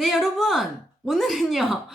네, 여러분. 오늘은요.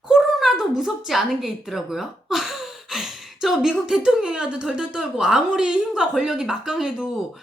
코로나도 무섭지 않은 게 있더라고요. 저 미국 대통령이 와도 덜덜 떨고 아무리 힘과 권력이 막강해도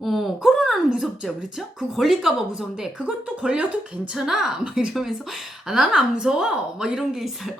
어, 코로나는 무섭죠. 그렇죠? 그거 걸릴까봐 무서운데 그것도 걸려도 괜찮아. 막 이러면서 아, 나는 안 무서워. 막 이런 게 있어요.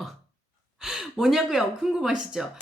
뭐냐고요? 궁금하시죠?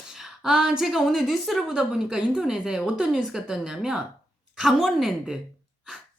아, 제가 오늘 뉴스를 보다 보니까 인터넷에 어떤 뉴스가 떴냐면 강원랜드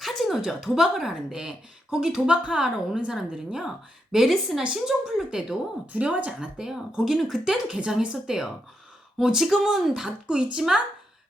카지노죠. 도박을 하는데 거기 도박하러 오는 사람들은요. 메르스나 신종플루 때도 두려워하지 않았대요. 거기는 그때도 개장했었대요. 어, 지금은 닫고 있지만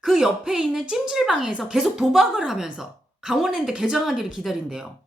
그 옆에 있는 찜질방에서 계속 도박을 하면서 강원랜드 개장하기를 기다린대요.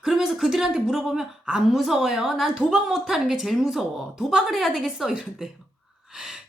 그러면서 그들한테 물어보면 안 무서워요. 난 도박 못하는 게 제일 무서워. 도박을 해야 되겠어. 이런대요.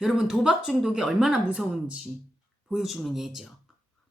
여러분 도박 중독이 얼마나 무서운지 보여주는 예죠.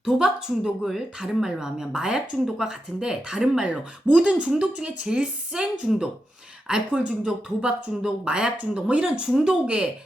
도박 중독을 다른 말로 하면 마약 중독과 같은데 다른 말로 모든 중독 중에 제일 센 중독 알코올 중독, 도박 중독, 마약 중독 뭐 이런 중독의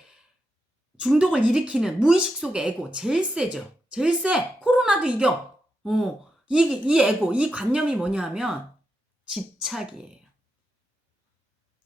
중독을 일으키는 무의식 속의 에고 제일 세죠. 제일 세. 코로나도 이겨. 어. 이, 이 에고, 이 관념이 뭐냐 하면 집착이에요.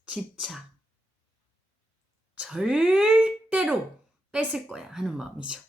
집착. 절대로 뺏을 거야 하는 마음이죠.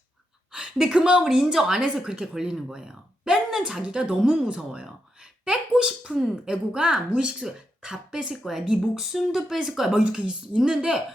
근데 그 마음을 인정 안 해서 그렇게 걸리는 거예요. 뺏는 자기가 너무 무서워요. 뺏고 싶은 에고가 무의식 속에 다 뺏을 거야. 네 목숨도 뺏을 거야. 막 이렇게 있, 있는데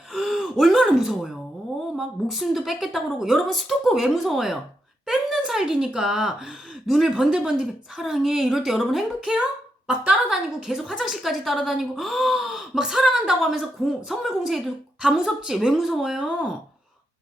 얼마나 무서워요. 막 목숨도 뺏겠다 그러고 여러분 스토커 왜 무서워요? 뺏는 살기니까 눈을 번들번들 사랑해 이럴 때 여러분 행복해요? 막 따라다니고 계속 화장실까지 따라다니고 막 사랑한다고 하면서 공, 선물 공세해도 다 무섭지 왜 무서워요?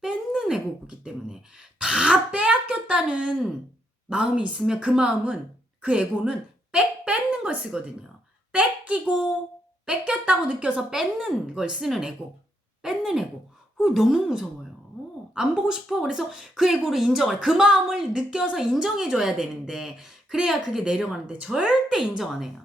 뺏는 애고기 때문에 다 빼앗겼다는 마음이 있으면 그 마음은 그 에고는 뺏 뺏는 걸 쓰거든요. 뺏기고 뺏겼다고 느껴서 뺏는 걸 쓰는 에고. 뺏는 에고. 그거 너무 무서워요. 안 보고 싶어. 그래서 그 에고를 인정을 그 마음을 느껴서 인정해 줘야 되는데 그래야 그게 내려가는데 절대 인정 안 해요.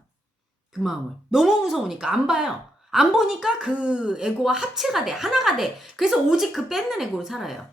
그 마음을. 너무 무서우니까 안 봐요. 안 보니까 그 에고와 합체가 돼. 하나가 돼. 그래서 오직 그 뺏는 에고로 살아요.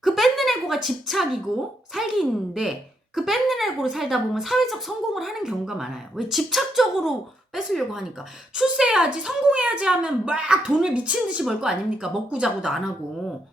그 뺏는 에고가 집착이고 살기인데 그 뺏는 에고로 살다 보면 사회적 성공을 하는 경우가 많아요. 왜 집착적으로 뺏으려고 하니까 출세해야지 성공해야지 하면 막 돈을 미친 듯이 벌 거 아닙니까? 먹고 자고도 안 하고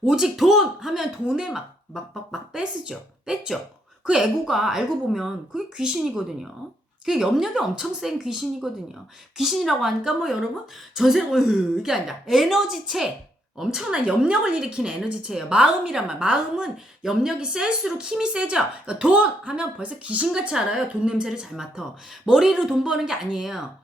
오직 돈 하면 돈에 막 막 막 막 뺏으죠. 뺐죠. 그 에고가 알고 보면 그게 귀신이거든요. 그게 염력이 엄청 센 귀신이거든요. 귀신이라고 하니까 뭐 여러분 전생 으 이게 아니라 에너지체 엄청난 염력을 일으키는 에너지체예요. 마음이란 말. 마음은 염력이 셀수록 힘이 세죠. 그러니까 돈 하면 벌써 귀신같이 알아요. 돈 냄새를 잘 맡아. 머리로 돈 버는 게 아니에요.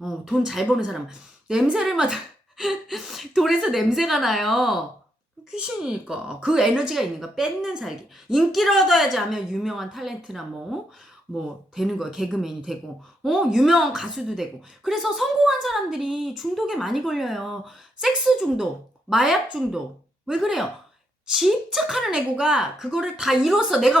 어, 돈 잘 버는 사람. 냄새를 맡아. 돈에서 냄새가 나요. 귀신이니까. 그 에너지가 있는 거 뺏는 살기. 인기를 얻어야지 하면 유명한 탤런트나 뭐, 뭐, 되는 거야. 개그맨이 되고, 어, 유명한 가수도 되고. 그래서 성공한 사람들이 중독에 많이 걸려요. 섹스 중독. 마약 중독. 왜 그래요? 집착하는 에고가 그거를 다 이뤘어. 내가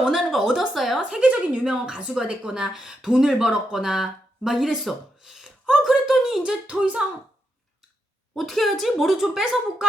원하는 걸 얻었어요. 세계적인 유명한 가수가 됐거나 돈을 벌었거나 막 이랬어. 아, 그랬더니 이제 더 이상 어떻게 해야지? 뭐를 좀 뺏어볼까?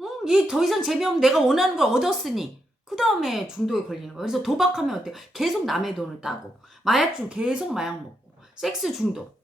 응? 이더 이상 재미없는 내가 원하는 걸 얻었으니 그 다음에 중독에 걸리는 거야. 그래서 도박하면 어때요? 계속 남의 돈을 따고 마약 중 계속 마약 먹고 섹스 중독.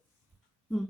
응.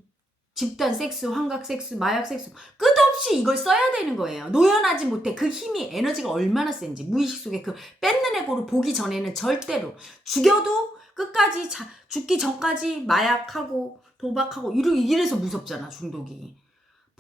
집단 섹스, 환각 섹스, 마약 섹스 끝없이 이걸 써야 되는 거예요. 노연하지 못해 그 힘이 에너지가 얼마나 센지 무의식 속에 그 뺏는 애고를 보기 전에는 절대로 죽여도 끝까지 자, 죽기 전까지 마약하고 도박하고 이러, 이래서 무섭잖아 중독이.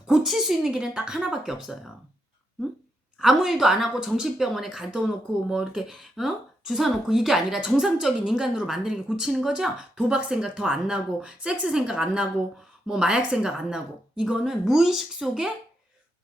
고칠 수 있는 길은 딱 하나밖에 없어요. 응? 아무 일도 안 하고 정신병원에 가둬놓고 뭐 이렇게 어? 주사 놓고 이게 아니라 정상적인 인간으로 만드는 게 고치는 거죠. 도박 생각 더 안 나고 섹스 생각 안 나고 뭐 마약 생각 안 나고 이거는 무의식 속에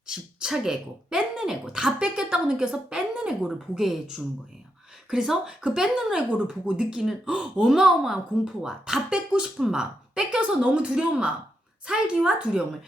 집착 애고 뺏는 애고 다 뺏겼다고 느껴서 뺏는 애고를 보게 해주는 거예요. 그래서 그 뺏는 애고를 보고 느끼는 어마어마한 공포와 다 뺏고 싶은 마음, 뺏겨서 너무 두려운 마음, 살기와 두려움을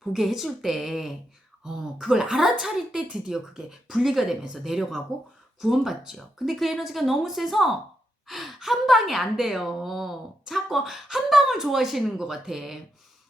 보게 해줄 때, 어, 그걸 알아차릴 때 드디어 그게 분리가 되면서 내려가고 구원받죠. 근데 그 에너지가 너무 세서 한 방에 안 돼요. 자꾸 한 방을 좋아하시는 것 같아.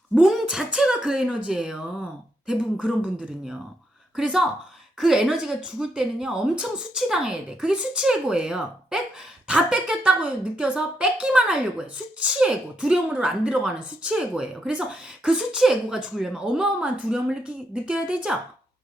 몸 자체가 그 에너지예요. 대부분 그런 분들은요. 그래서 그 에너지가 죽을 때는요, 엄청 수치당해야 돼. 그게 수치에고예요. 뺏, 다 뺏겼다고 느껴서 뺏기만 하려고 해. 수치애고. 두려움으로 안 들어가는 수치애고예요. 그래서 그 수치애고가 죽으려면 어마어마한 두려움을 느끼, 느껴야 되죠?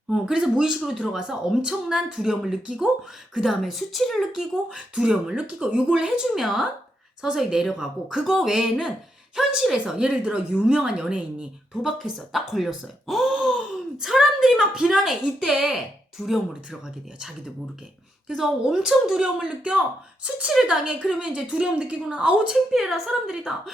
어, 그래서 무의식으로 들어가서 엄청난 두려움을 느끼고, 그 다음에 수치를 느끼고, 두려움을 느끼고, 이걸 해주면 서서히 내려가고, 그거 외에는 현실에서 예를 들어 유명한 연예인이 도박했어. 딱 걸렸어요. 어, 사람들이 막 비난해. 이때 두려움으로 들어가게 돼요. 자기도 모르게. 그래서 엄청 두려움을 느껴. 수치를 당해. 그러면 이제 두려움 느끼고는 아우 창피해라. 사람들이 다.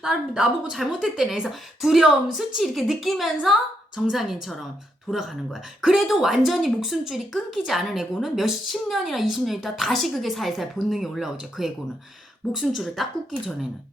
나, 나보고 잘못했대네. 그래서 두려움 수치 이렇게 느끼면서 정상인처럼 돌아가는 거야. 그래도 완전히 목숨줄이 끊기지 않은 에고는 몇십 년이나 20년 있다 다시 그게 살살 본능이 올라오죠 그 에고는. 목숨줄을 딱 끊기 전에는.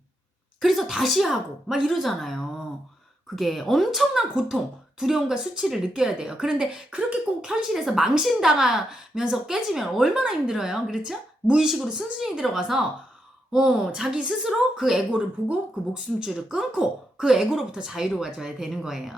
그래서 다시 하고 막 이러잖아요. 그게 엄청난 고통 두려움과 수치를 느껴야 돼요. 그런데 그렇게 꼭 현실에서 망신당하면서 깨지면 얼마나 힘들어요. 그렇죠? 무의식으로 순순히 들어가서 어, 자기 스스로 그 에고를 보고 그 목숨줄을 끊고 그 에고로부터 자유로워져야 되는 거예요.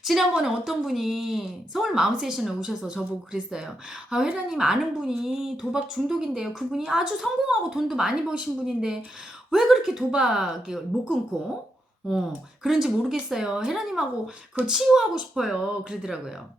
지난번에 어떤 분이 서울 마음 세션에 오셔서 저보고 그랬어요. 아, 회라님 아는 분이 도박 중독인데요. 그분이 아주 성공하고 돈도 많이 버신 분인데 왜 그렇게 도박을 못 끊고 어, 그런지 모르겠어요. 헤라님하고 그거 치유하고 싶어요. 그러더라고요.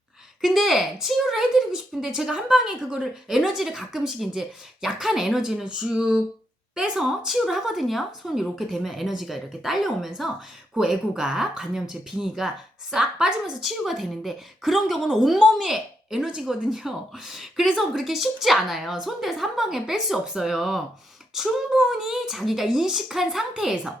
근데 치유를 해드리고 싶은데 제가 한 방에 그거를 에너지를 가끔씩 이제 약한 에너지는 쭉 빼서 치유를 하거든요. 손 이렇게 되면 에너지가 이렇게 딸려오면서 그 에고가 관념체 빙의가 싹 빠지면서 치유가 되는데 그런 경우는 온몸이 에너지거든요. 그래서 그렇게 쉽지 않아요. 손 대서 한 방에 뺄 수 없어요. 충분히 자기가 인식한 상태에서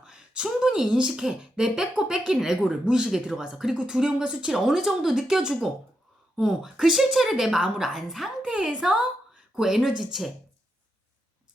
충분히 인식해. 내 뺏고 뺏기는 에고를 무의식에 들어가서. 그리고 두려움과 수치를 어느 정도 느껴주고, 어, 그 실체를 내 마음으로 안 상태에서 그 에너지체,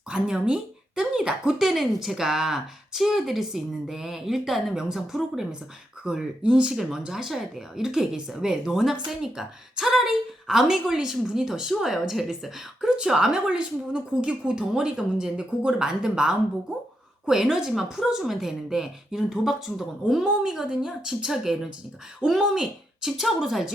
관념이 뜹니다. 그때는 제가 치유해드릴 수 있는데, 일단은 명상 프로그램에서 그걸 인식을 먼저 하셔야 돼요. 이렇게 얘기했어요. 왜? 워낙 세니까. 차라리 암에 걸리신 분이 더 쉬워요. 제가 그랬어요. 그렇죠. 암에 걸리신 분은 고기, 고 덩어리가 문제인데, 그거를 만든 마음 보고, 그 에너지만 풀어주면 되는데 이런 도박 중독은 온몸이거든요. 집착의 에너지니까. 온몸이 집착으로 살지.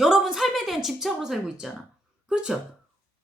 여러분 삶에 대한 집착으로 살고 있잖아. 그렇죠?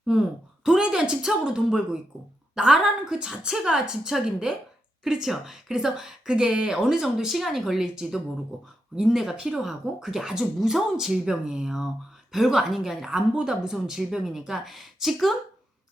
어, 돈에 대한 집착으로 돈 벌고 있고. 나라는 그 자체가 집착인데 그렇죠. 그래서 그게 어느 정도 시간이 걸릴지도 모르고 인내가 필요하고 그게 아주 무서운 질병이에요. 별거 아닌 게 아니라 암보다 무서운 질병이니까 지금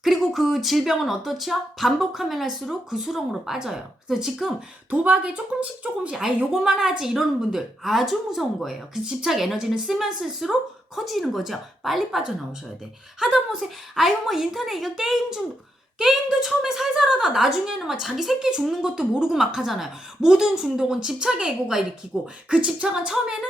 그리고 그 질병은 어떻죠? 반복하면 할수록 그 수렁으로 빠져요. 그래서 지금 도박에 조금씩 조금씩 아예 요것만 하지 이러는 분들 아주 무서운 거예요. 그 집착 에너지는 쓰면 쓸수록 커지는 거죠. 빨리 빠져나오셔야 돼. 하다못해 아유 뭐 인터넷 이거 게임 중 게임도 처음에 살살하다 나중에는 막 자기 새끼 죽는 것도 모르고 막 하잖아요. 모든 중독은 집착의 에고가 일으키고 그 집착은 처음에는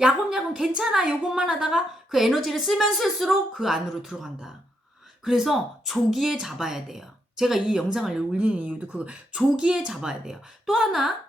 야곱야곱 괜찮아 요것만 하다가 그 에너지를 쓰면 쓸수록 그 안으로 들어간다. 그래서 조기에 잡아야 돼요. 제가 이 영상을 올리는 이유도 그 조기에 잡아야 돼요. 또 하나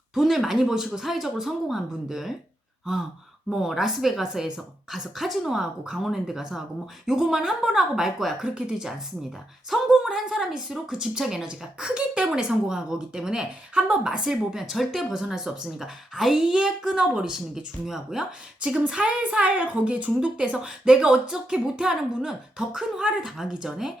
돈을 많이 버시고 사회적으로 성공한 분들, 아, 뭐 라스베가스에서 가서 카지노하고 강원랜드 가서 하고 뭐 요것만 한 번 하고 말 거야 그렇게 되지 않습니다. 성공을 한 사람일수록 그 집착 에너지가 크기 때문에 성공한 거기 때문에 한번 맛을 보면 절대 벗어날 수 없으니까 아예 끊어버리시는 게 중요하고요. 지금 살살 거기에 중독돼서 내가 어떻게 못해하는 분은 더 큰 화를 당하기 전에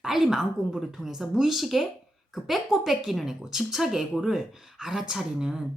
빨리 마음 공부를 통해서 무의식에 그 뺏고 뺏기는 에고 집착의 에고를 알아차리는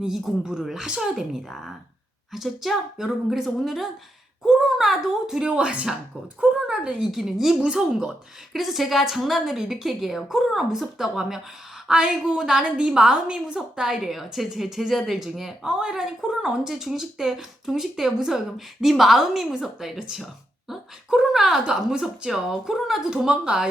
이 공부를 하셔야 됩니다. 아셨죠? 여러분, 그래서 오늘은 코로나도 두려워하지 않고 코로나를 이기는 이 무서운 것. 그래서 제가 장난으로 이렇게 얘기해요. 코로나 무섭다고 하면 아이고 나는 네 마음이 무섭다 이래요. 제, 제 제자들 중에 어 에라니 코로나 언제 중식돼 중식돼요 무서워 그럼 네 마음이 무섭다 이러죠. 어? 코로나도 안 무섭죠. 코로나도 도망가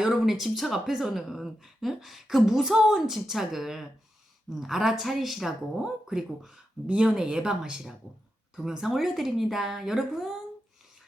여러분의 집착 앞에서는 응? 그 무서운 집착을 음, 알아차리시라고 그리고 미연에 예방하시라고 동영상 올려드립니다. 여러분,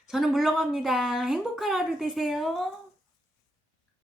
저는 물러갑니다. 행복한 하루 되세요.